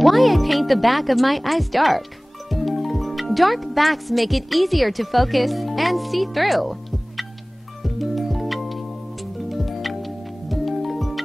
Why I paint the back of my eyes dark. Dark backs make it easier to focus and see through.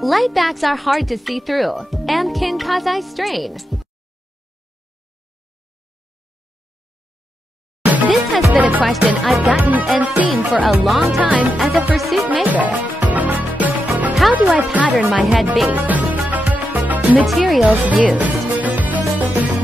Light backs are hard to see through and can cause eye strain. Has been a question I've gotten and seen for a long time as a fursuit maker. How do I pattern my head base? Materials used.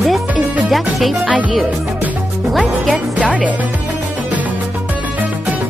This is the duct tape I use. Let's get started.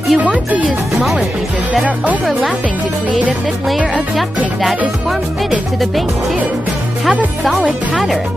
You want to use smaller pieces that are overlapping to create a thick layer of duct tape that is form-fitted to the base too. Have a solid pattern.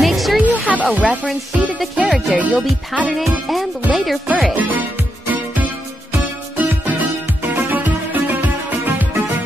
Make sure you have a reference sheet the character you'll be patterning and later furring.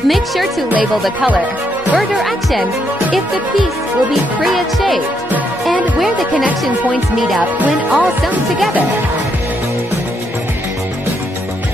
Make sure to label the color, fur direction, if the piece will be pre shaped, and where the connection points meet up when all sewn together.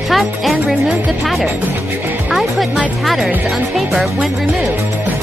Cut and remove the pattern. I put my patterns on paper when removed.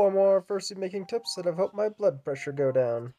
Four more fursuit making tips that have helped my blood pressure go down.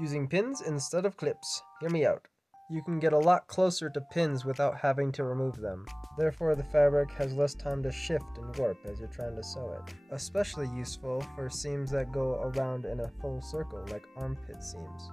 Using pins instead of clips. Hear me out. You can get a lot closer to pins without having to remove them. Therefore, the fabric has less time to shift and warp as you're trying to sew it. Especially useful for seams that go around in a full circle, like armpit seams.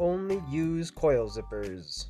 Only use coil zippers.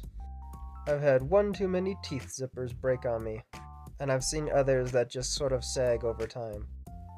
I've had one too many teeth zippers break on me, and I've seen others that just sort of sag over time.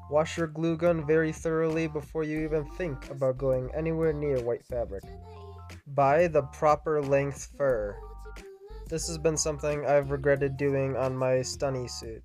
Wash your glue gun very thoroughly before you even think about going anywhere near white fabric. Buy the proper length fur. This has been something I've regretted doing on my stunny suit,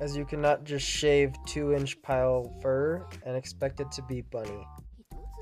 as you cannot just shave 2 inch pile fur and expect it to be bunny.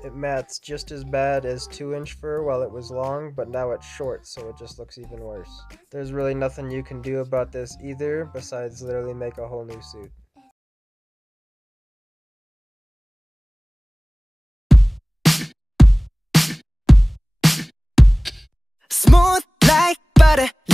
It mats just as bad as 2 inch fur while it was long, but now it's short, so it just looks even worse. There's really nothing you can do about this either, besides literally make a whole new suit.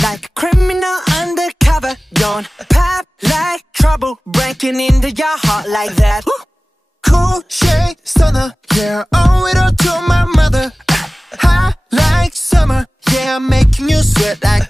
Like a criminal undercover. Don't pop like trouble, breaking into your heart like that. Cool shade stunner, yeah, owe it all to my mother. Hot like summer, yeah, I'm making you sweat like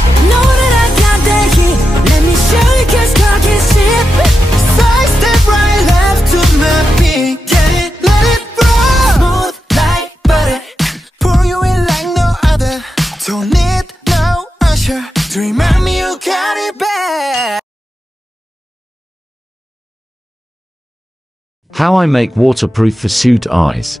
How I make waterproof fursuit eyes.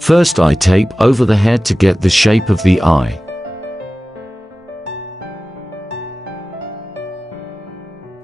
First I tape over the head to get the shape of the eye.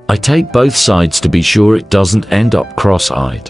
I tape both sides to be sure it doesn't end up cross-eyed.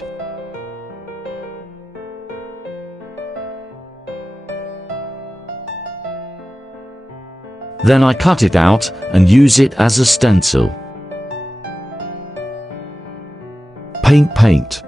Then I cut it out and use it as a stencil. Paint paint.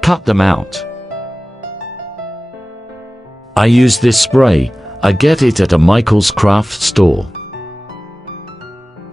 Cut them out. I use this spray, I get it at a Michael's craft store.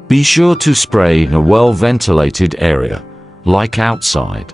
Be sure to spray in a well ventilated area, like outside.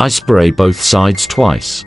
I spray both sides twice.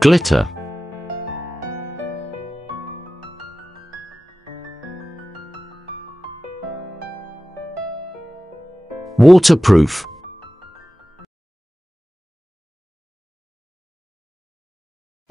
Glitter. Waterproof.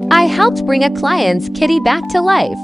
I helped bring a client's kitty back to life.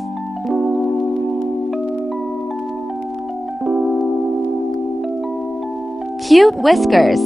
Cute whiskers.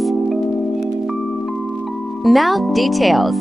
Mouth details.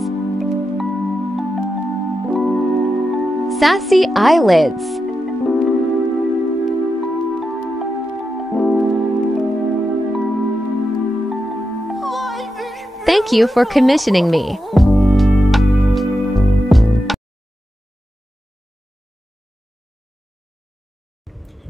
Sassy eyelids. Thank you for commissioning me.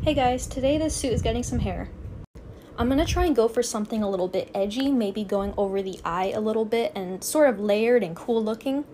Hey guys, today this suit is getting some hair. I'm gonna try and go for something a little bit edgy, maybe going over the eye a little bit and sort of layered and cool looking.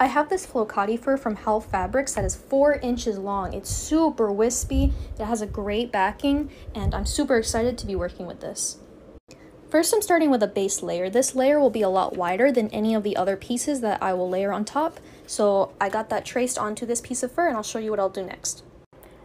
I have this Flocati fur from Howl Fabrics that is 4 inches long. It's super wispy, it has a great backing, and I'm super excited to be working with this. First I'm starting with a base layer. This layer will be a lot wider than any of the other pieces that I will layer on top, so I got that traced onto this piece of fur and I'll show you what I'll do next.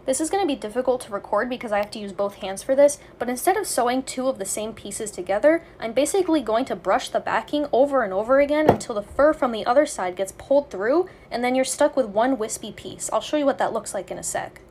This is going to be difficult to record because I have to use both hands for this, but instead of sewing two of the same pieces together, I'm basically going to brush the backing over and over again until the fur from the other side gets pulled through, and then you're stuck with one wispy piece. I'll show you what that looks like in a sec.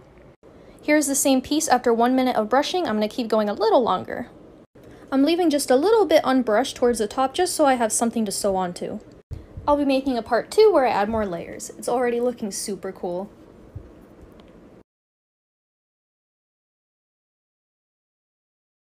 Here's the same piece after one minute of brushing. I'm going to keep going a little longer. I'm leaving just a little bit unbrushed towards the top just so I have something to sew onto. I'll be making a part 2 where I add more layers. It's already looking super cool.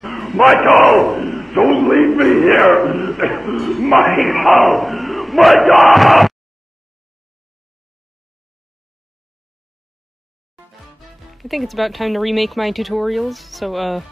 Michael! Don't leave me here! Michael! Michael! I think it's about time to remake my tutorials, so uh,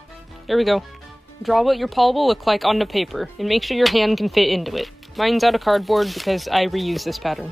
here we go. Draw what your paw will look like on the paper, and make sure your hand can fit into it. Mine's out of cardboard because I reuse this pattern.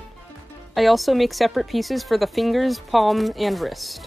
I also make separate pieces for the fingers, palm, and wrist.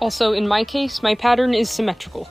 Also, in my case, my pattern is symmetrical.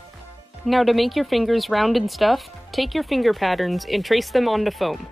Now to make your fingers round and stuff, take your finger patterns and trace them onto foam.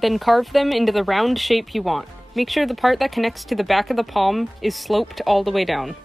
Then carve them into the round shape you want. Make sure the part that connects to the back of the palm is sloped all the way down.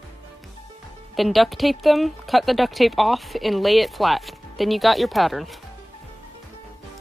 Then duct tape them, cut the duct tape off, and lay it flat. Then you got your pattern.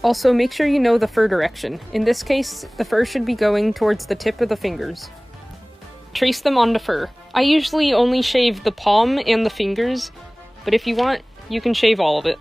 Also, make sure you know the fur direction. In this case, the fur should be going towards the tip of the fingers. Trace them onto fur. I usually only shave the palm and the fingers, but if you want, you can shave all of it.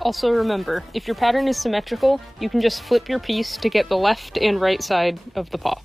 Also remember, if your pattern is symmetrical, you can just flip your piece to get the left and right side of the paw.